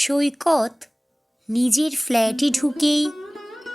সৈকত। নিজের ফ্ল্যাটে ঢুকেই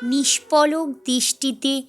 নিষ্পলক দৃষ্টিতে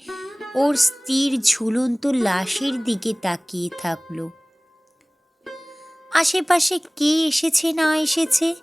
ওর স্ত্রীর ঝুলন্ত লাশের দিকে তাকিয়ে থাকল। আশেপাশে কে এসেছে, না এসেছে,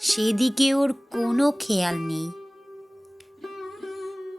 সেদিকে ওর কোনো খেয়াল নেই।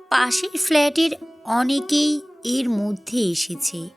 পাশের ফ্ল্যাটের অনেকেই এর মধ্যে এসেছে।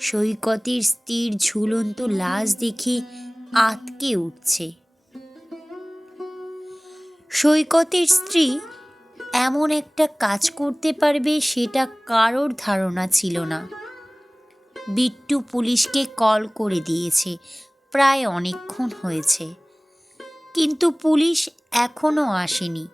সৈকতের স্ত্রীর ঝুলন্ত লাশ দেখে আতকে উঠছে। সৈকতের স্ত্রী এমন একটা কাজ করতে পারবে সেটা কারোর ধারণা ছিল না। বিট্টু পুলিশকে কল করে দিয়েছে, প্রায় অনেকক্ষণ হয়েছে। কিন্তু পুলিশ এখনও আসেনি।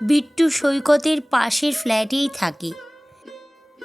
বিট্টু সৈকতের পাশের ফ্ল্যাটেই থাকে।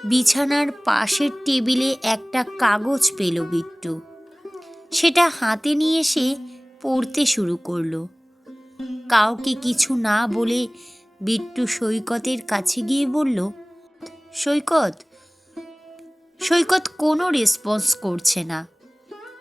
বিছানার পাশের টেবিলে একটা কাগজ পেল বিট্টু। সেটা হাতে নিয়ে সে পড়তে শুরু করল। কাউকে কিছু না বলে বিট্টু সৈকতের কাছে গিয়ে বলল, সৈকত সৈকত কোনো রেসপন্স করছে না।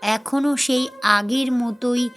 এখনও সেই আগের মতোই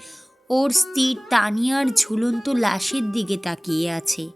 ওর স্ত্রী টানিয়ার ঝুলন্ত লাশের দিকে তাকিয়ে আছে।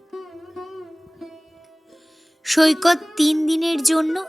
সৈকত তিন দিনের জন্য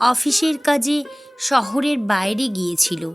অফিসের কাজে শহরের বাইরে গিয়েছিল।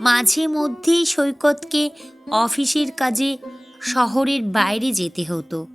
মাঝে মধ্যেই সৈকতকে অফিসের কাজে শহরের বাইরে যেতে হতো।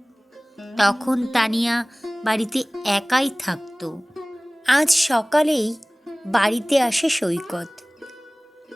তখন তানিয়া বাড়িতে একাই থাকতো। আজ সকালেই বাড়িতে আসে সৈকত।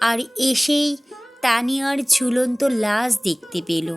আর এসেই তানিয়ার ঝুলন্ত লাশ দেখতে পেল।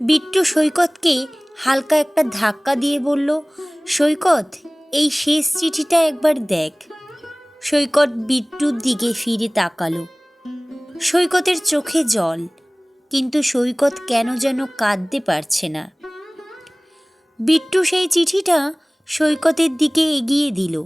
বিট্টু সৈকতকে হালকা একটা ধাক্কা দিয়ে বলল, সৈকত, এই শেষ চিঠিটা একবার দেখ। সৈকত বিট্টুর দিকে ফিরে তাকালো। সৈকতের চোখে জল। কিন্তু সৈকত কেন যেন কাঁদতে পারছে না। বিট্টু সেই চিঠিটা সৈকতের দিকে এগিয়ে দিল।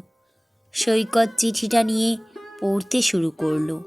সৈকত চিঠিটা নিয়ে পড়তে শুরু করল।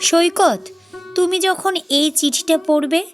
সৈকত, তুমি যখন এই চিঠিটা পড়বে,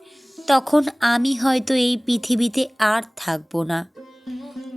তখন আমি হয়তো এই পৃথিবীতে আর থাকব না।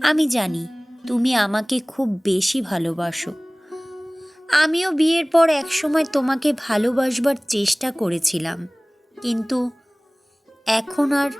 আমি জানি তুমি আমাকে খুব বেশি ভালোবাসো। আমিও বিয়ের পর একসময় তোমাকে ভালোবাসবার চেষ্টা করেছিলাম। কিন্তু এখন আর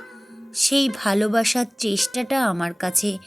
সেই ভালোবাসার চেষ্টাটা আমার কাছে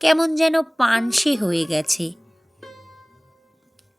কেমন যেন পানসে হয়ে গেছে।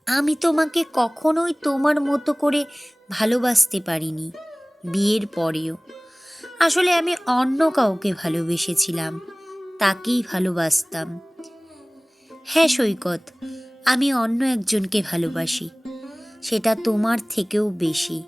আমি তোমাকে কখনোই তোমার মতো করে ভালোবাসতে পারিনি বিয়ের পরেও। আসলে আমি অন্য কাউকে ভালোবেসেছিলাম, তাকেই ভালোবাসতাম। হ্যাঁ সৈকত আমি অন্য একজনকে ভালোবাসি। সেটা তোমার থেকেও বেশি।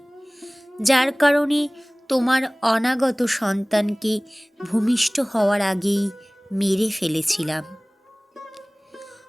যার কারণে তোমার অনাগত সন্তানকে ভূমিষ্ঠ হওয়ার আগেই মেরে ফেলেছিলাম।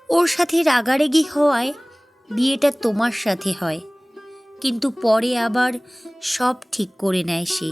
ওর সাথে রাগারেগি হওয়ায় বিয়েটা তোমার সাথে হয়, কিন্তু পরে আবার সব ঠিক করে নেয় সে।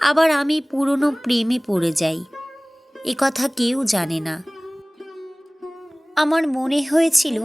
আবার আমি পুরনো প্রেমে পড়ে যাই, এ কথা কেউ জানে না। আমার মনে হয়েছিল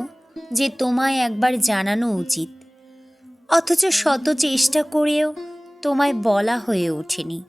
যে তোমায় একবার জানানো উচিত। অথচ শত চেষ্টা করেও তোমায় বলা হয়ে ওঠেনি।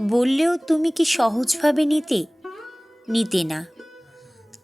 বললেও তুমি কি সহজভাবে নিতে? নিতে না।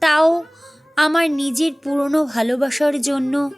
তাও আমার নিজের পুরনো ভালোবাসার জন্য।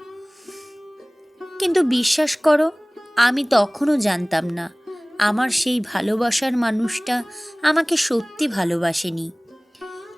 কিন্তু বিশ্বাস করো, আমি তখনও জানতাম না, আমার সেই ভালোবাসার মানুষটা আমাকে সত্যি ভালোবাসেনি।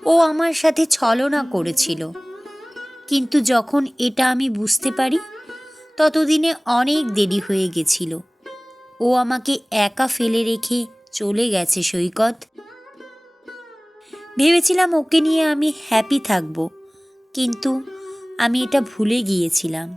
ও আমার সাথে ছলনা করেছিল। কিন্তু যখন এটা আমি বুঝতে পারি, ততদিনে অনেক দেরি হয়ে গেছিল। ও আমাকে একা ফেলে রেখে চলে গেছে সৈকত। ভেবেছিলাম ওকে নিয়ে আমি হ্যাপি থাকব, কিন্তু আমি এটা ভুলে গিয়েছিলাম।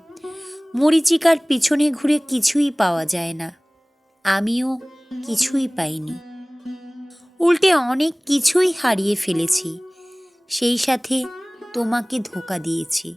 মরিচিকার পিছনে ঘুরে কিছুই পাওয়া যায় না। আমিও কিছুই পাইনি। উল্টে অনেক কিছুই হারিয়ে ফেলেছি। সেই সাথে তোমাকে ধোকা দিয়েছি।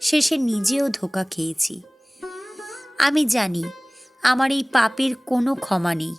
শেষে নিজেও ধোকা খেয়েছি। আমি জানি আমার এই পাপের কোনো ক্ষমা নেই।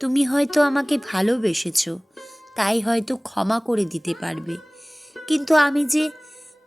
তুমি হয়তো আমাকে ভালোবেসেছ, তাই হয়তো ক্ষমা করে দিতে পারবে। কিন্তু আমি যে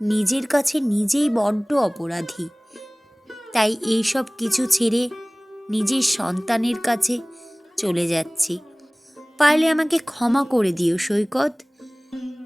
নিজের কাছে নিজেই বড্ড অপরাধী, তাই এইসব কিছু ছেড়ে নিজের সন্তানের কাছে চলে যাচ্ছি। পারলে আমাকে ক্ষমা করে দিও, সৈকত।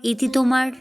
এতে তোমার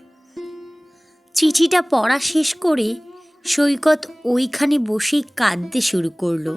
চিঠিটা পড়া শেষ করে সৈকত ওইখানে বসেই কাঁদতে শুরু করল।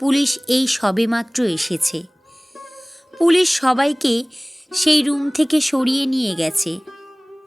পুলিশ এই সবেমাত্র এসেছে। পুলিশ সবাইকে সেই রুম থেকে সরিয়ে নিয়ে গেছে।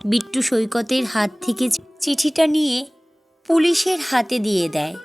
বিট্টু সৈকতের হাত থেকে চিঠিটা নিয়ে পুলিশের হাতে দিয়ে দেয়।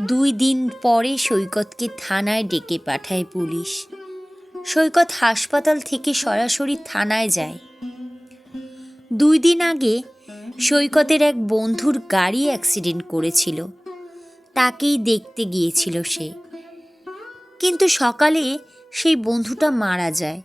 দুই দিন পরে সৈকতকে থানায় ডেকে পাঠায় পুলিশ। সৈকত হাসপাতাল থেকে সরাসরি থানায় যায়। দুই দিন আগে সৈকতের এক বন্ধুর গাড়ি অ্যাক্সিডেন্ট করেছিল। তাকেই দেখতে গিয়েছিল সে। কিন্তু সকালে সেই বন্ধুটা মারা যায়।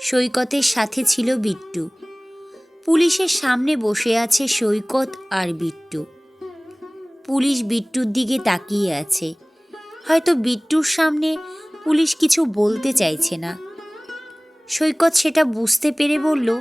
সৈকতের সাথে ছিল বিট্টু। পুলিশের সামনে বসে আছে সৈকত আর বিট্টু। পুলিশ বিট্টুর দিকে তাকিয়ে আছে। হয়তো বিট্টুর সামনে পুলিশ কিছু বলতে চাইছে না। সৈকত সেটা বুঝতে পেরে বলল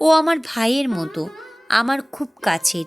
ও আমার ভাইয়ের মতো, আমার খুব কাছের।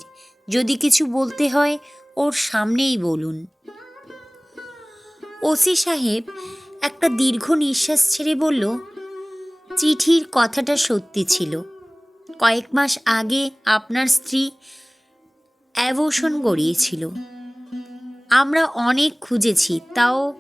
যদি কিছু বলতে হয়, ওর সামনেই বলুন। ওসি সাহেব একটা দীর্ঘ নিঃশ্বাস ছেড়ে বলল, চিঠির কথাটা সত্যি ছিল। কয়েক মাস আগে আপনার স্ত্রী অ্যাবোশন গড়িয়েছিল। আমরা অনেক খুঁজেছি, তাও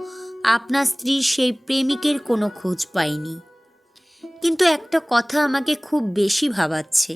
আপনার স্ত্রীর সেই প্রেমিকের কোনো খোঁজ পাইনি কিন্তু একটা কথা আমাকে খুব বেশি ভাবাচ্ছে।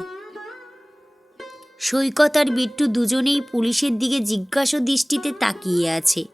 সৈকত আর বিট্টু দুজনেই পুলিশের দিকে জিজ্ঞাসা দৃষ্টিতে তাকিয়ে আছে।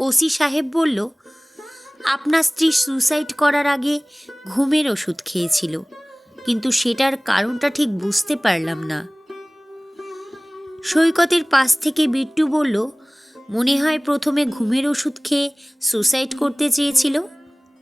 ওসি সাহেব বলল, আপনার স্ত্রী সুসাইড করার আগে ঘুমের ওষুধ খেয়েছিল, কিন্তু সেটার কারণটা ঠিক বুঝতে পারলাম না। সৈকতের পাশ থেকে বিট্টু বলল, মনে হয় প্রথমে ঘুমের ওষুধ খেয়ে সুসাইড করতে চেয়েছিল?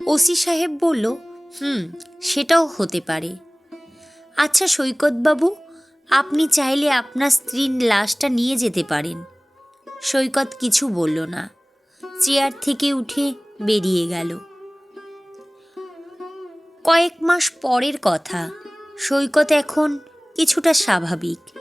ওসি সাহেব বলল হুম, সেটাও হতে পারে। আচ্ছা সৈকতবাবু, আপনি চাইলে আপনার স্ত্রীর লাশটা নিয়ে যেতে পারেন। সৈকত কিছু বলল না। চেয়ার থেকে উঠে বেরিয়ে গেল। কয়েক মাস পরের কথা। সৈকত এখন কিছুটা স্বাভাবিক,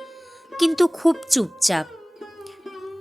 কিন্তু খুব চুপচাপ।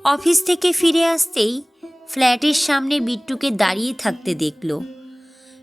অফিস থেকে ফিরে আসতেই ফ্ল্যাটের সামনে বিট্টুকে দাঁড়িয়ে থাকতে দেখল।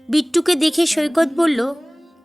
বিট্টুকে দেখে সৈকত বলল,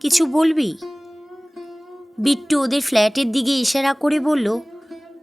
কিছু বলবি? বিট্টু ওদের ফ্ল্যাটের দিকে ইশারা করে বলল,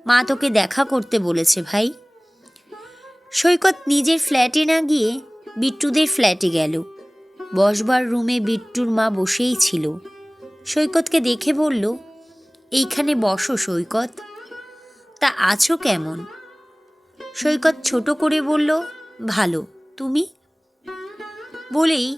মা তোকে দেখা করতে বলেছে ভাই। সৈকত নিজের ফ্ল্যাটে না গিয়ে বিট্টুদের ফ্ল্যাটে গেল। বসবার রুমে বিট্টুর মা বসেই ছিল। সৈকতকে দেখে বলল, এইখানে বসো সৈকত। তা আছো কেমন? সৈকত ছোট করে বলল, ভালো। তুমি? বলেই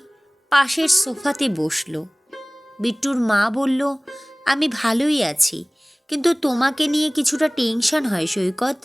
পাশের সোফাতে বসল। বিট্টুর মা বলল, আমি ভালোই আছি, কিন্তু তোমাকে নিয়ে কিছুটা টেনশন হয় সৈকত।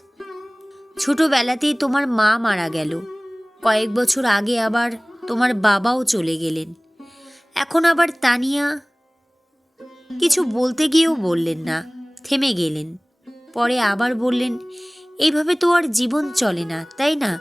ছোটোবেলাতেই তোমার মা মারা গেল। কয়েক বছর আগে আবার তোমার বাবাও চলে গেলেন। এখন আবার তানিয়া কিছু বলতে গিয়েও বললেন না, থেমে গেলেন। পরে আবার বললেন, এইভাবে তো আর জীবন চলে না, তাই না?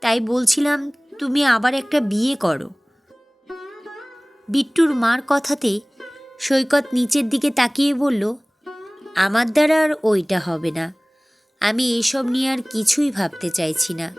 তাই বলছিলাম, তুমি আবার একটা বিয়ে করো। বিট্টুর মার কথাতে সৈকত নিচের দিকে তাকিয়ে বলল, আমার দ্বারা আর ওইটা হবে না। আমি এসব নিয়ে আর কিছুই ভাবতে চাইছি না।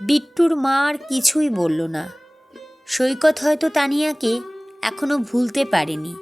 বিট্টুর মা আর কিছুই বলল না। সৈকত হয়তো তানিয়াকে এখনও ভুলতে পারেনি।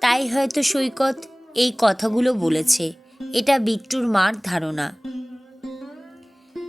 তাই হয়তো সৈকত এই কথাগুলো বলেছে। এটা বিট্টুর মার ধারণা।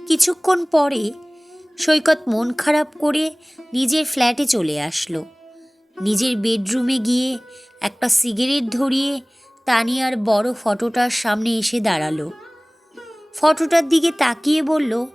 কিছুক্ষণ পরে সৈকত মন খারাপ করে নিজের ফ্ল্যাটে চলে আসলো। নিজের বেডরুমে গিয়ে একটা সিগারেট ধরিয়ে তানিয়ার বড় ফটোটার সামনে এসে দাঁড়াল। ফটোটার দিকে তাকিয়ে বলল,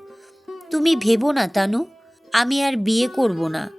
তুমি ভেবো না তানু, আমি আর বিয়ে করব না।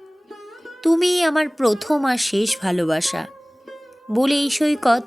তুমিই আমার প্রথম আর শেষ ভালোবাসা। বলে এই সৈকত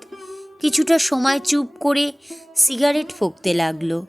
কিছুটা সময় চুপ করে সিগারেট ফুঁকতে লাগল।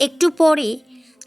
একটু পরে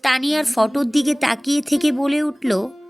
তানিয়ার ফটোর দিকে তাকিয়ে থেকে বলে উঠল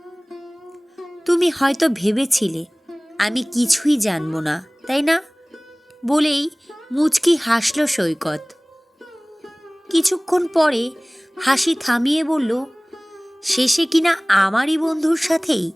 তুমি হয়তো ভেবেছিলে, আমি কিছুই জানব না, তাই না? বলেই মুচকি হাসল সৈকত। কিছুক্ষণ পরে হাসি থামিয়ে বলল, শেষে কিনা আমারই বন্ধুর সাথেই?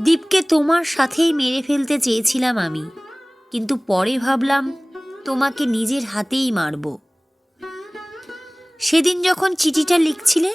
দীপকে তোমার সাথেই মেরে ফেলতে চেয়েছিলাম আমি, কিন্তু পরে ভাবলাম, তোমাকে নিজের হাতেই মারব। সেদিন যখন চিঠিটা লিখছিলে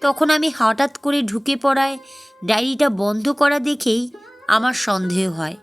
তখন আমি হঠাৎ করে ঢুকে পড়ায় ডায়েরিটা বন্ধ করা দেখেই আমার সন্দেহ হয়।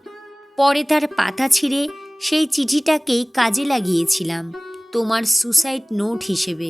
পরে তার পাতা ছিঁড়ে সেই চিঠিটাকেই কাজে লাগিয়েছিলাম, তোমার সুসাইড নোট হিসেবে।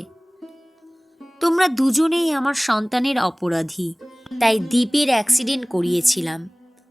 তোমরা দুজনেই আমার সন্তানের অপরাধী, তাই দ্বীপের অ্যাক্সিডেন্ট করিয়েছিলাম,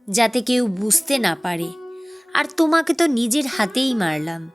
যাতে কেউ বুঝতে না পারে। আর তোমাকে তো নিজের হাতেই মারলাম।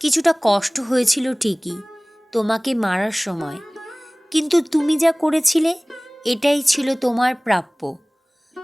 কিছুটা কষ্ট হয়েছিল ঠিকই, তোমাকে মারার সময়। কিন্তু তুমি যা করেছিলে, এটাই ছিল তোমার প্রাপ্য।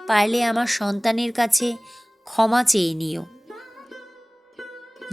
পারলে আমার সন্তানের কাছে ক্ষমা চেয়ে নিও।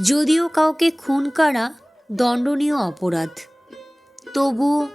যদিও কাউকে খুন করা দণ্ডনীয় অপরাধ, তবু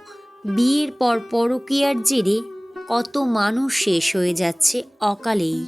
বিয়ের পর পরকীয়ার জেরে কত মানুষ শেষ হয়ে যাচ্ছে অকালেই।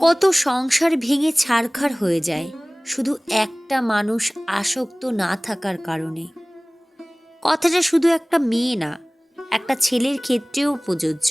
কত সংসার ভেঙে ছারখার হয়ে যায়, শুধু একটা মানুষ আসক্ত না থাকার কারণে। কথাটা শুধু একটা মেয়ে না একটা ছেলের ক্ষেত্রেও প্রযোজ্য।